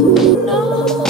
No.